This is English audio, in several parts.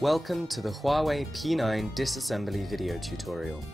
Welcome to the Huawei P9 disassembly video tutorial.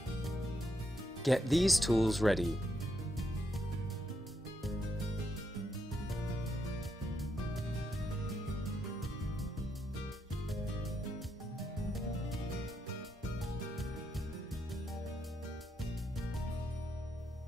Get these tools ready.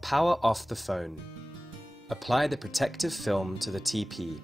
Power off the phone. Apply the protective film to the TP.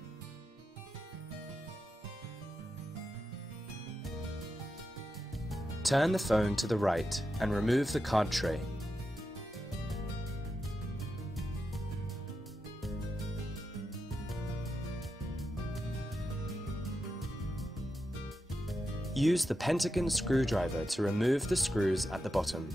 Turn the phone to the right and remove the card tray. Use the pentagon screwdriver to remove the screws at the bottom.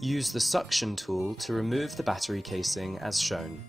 Use the suction tool to remove the battery casing as shown.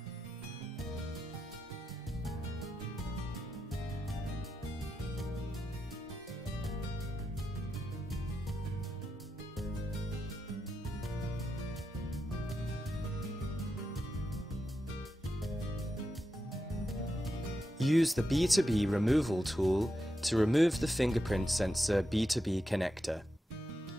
Use the B2B removal tool to remove the fingerprint sensor B2B connector.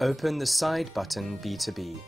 Open the side button B2B.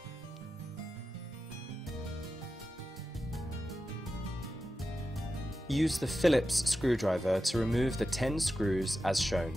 Use the Phillips screwdriver to remove the 10 screws as shown.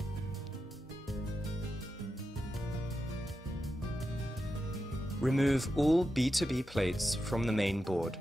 Remove all B2B plates from the main board.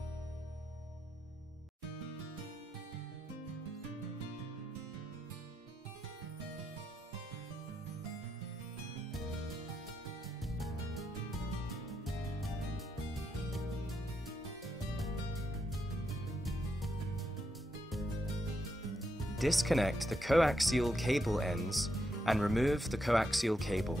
Disconnect the coaxial cable ends and remove the coaxial cable.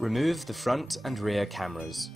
Remove the front and rear cameras.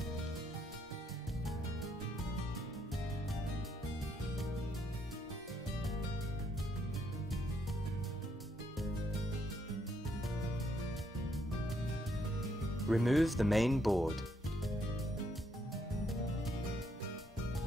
Remove the main board.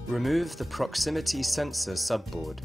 Remove the proximity sensor subboard.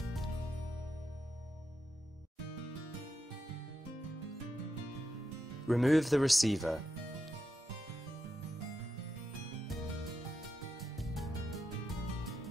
Remove the receiver.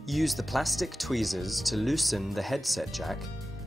Use the plastic tweezers to loosen the headset jack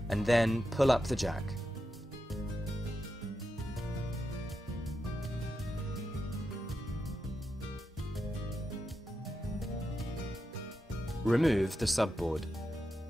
and then pull up the jack. Remove the subboard.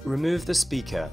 Remove the speaker.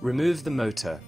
Remove the motor.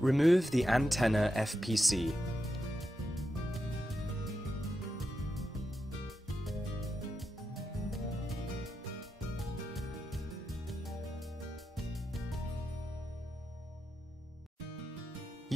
Remove the antenna FPC.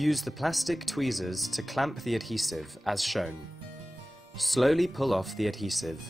Use the plastic tweezers to clamp the adhesive as shown. Slowly pull off the adhesive.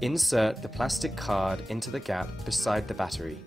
Insert the plastic card into the gap beside the battery.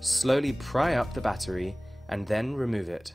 Slowly pry up the battery and then remove it.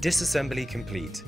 Disassembly complete.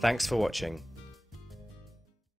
Thanks for watching.